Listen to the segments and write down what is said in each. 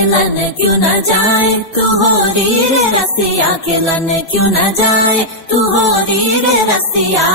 खेलन क्यों न जाए तू हो रे रसिया खेलन क्यों न जाए तू हो रे रसिया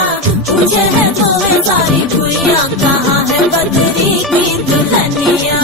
तुझे है तो सारी भूया कहाँ है बदरी की दुल्हनिया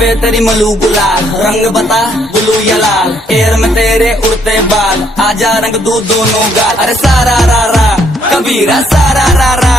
पे तेरी मलू गुलाल रंग बता बुलू या लाल एयर में तेरे उड़ते बाल आजा रंग दू दोनों गाल अरे सारा रा रा कबीरा सारा रा रा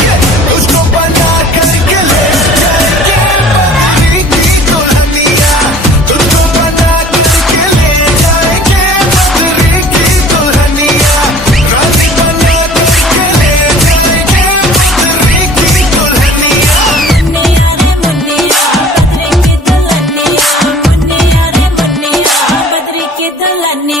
के दलने